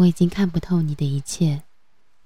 我已经看不透你的一切，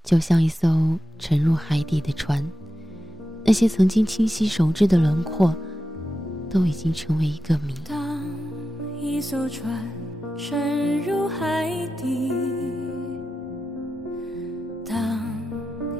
就像一艘沉入海底的船，那些曾经清晰熟知的轮廓，都已经成为一个谜。当一艘船沉入海底，当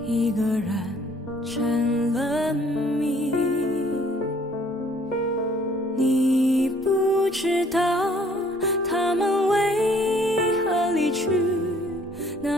一个人成了谜，你不知道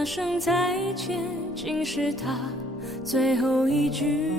声再见竟是他最后一句。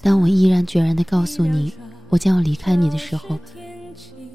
当我毅然决然的告诉你我将要离开你的时候，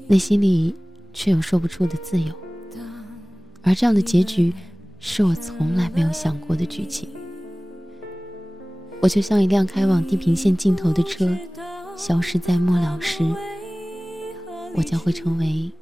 内心里却有说不出的自由。而这样的结局，是我从来没有想过的剧情。我就像一辆开往地平线尽头的车，消失在末了时，我将会成为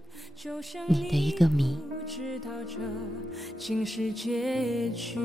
你的一个谜。知道这竟是结局，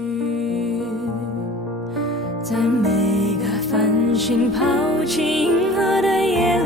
在每个繁星抛弃银河的夜里，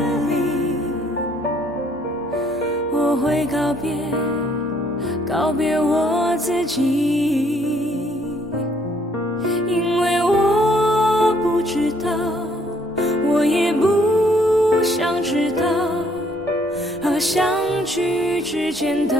我会告别，告别我自己，之间的。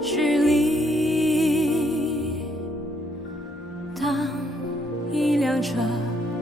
距离。当一辆车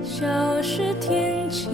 消失天际，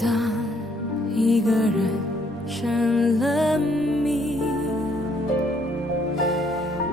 当一个人成了谜，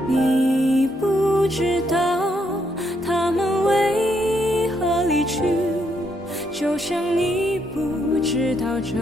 你不知道他们为何离去，就像你不知道这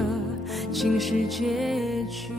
竟是结局。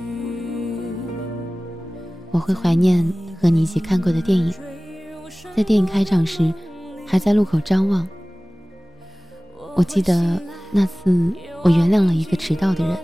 我会怀念和你一起看过的电影，在电影开场时，还在路口张望。我记得那次，我原谅了一个迟到的人，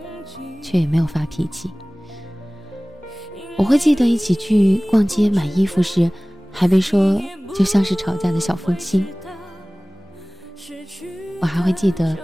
却也没有发脾气。我会记得一起去逛街买衣服时，还被说就像是吵架的小夫妻。我还会记得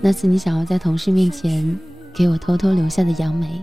那次你想要在同事面前给我偷偷留下的杨梅。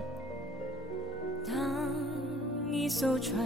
当一艘船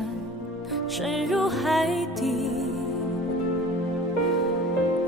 沉入海底，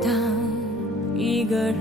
当一个人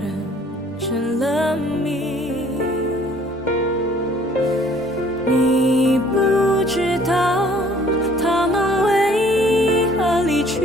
成了谜，你不知道他们为何离去，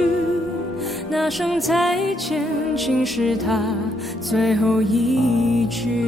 那声再见竟是他最后一句。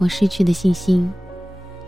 我失去的信心，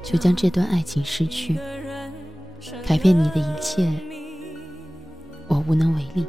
就将这段爱情失去，改变你的一切，我无能为力。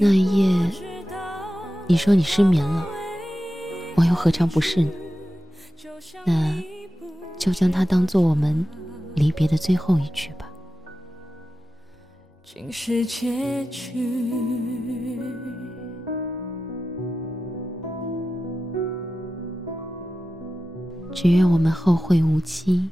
那一夜，你说你失眠了，我又何尝不是呢？那就将它当做我们离别的最后一句吧。竟是结局。只愿我们后会无期，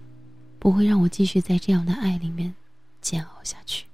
不会让我继续在这样的爱里面煎熬下去。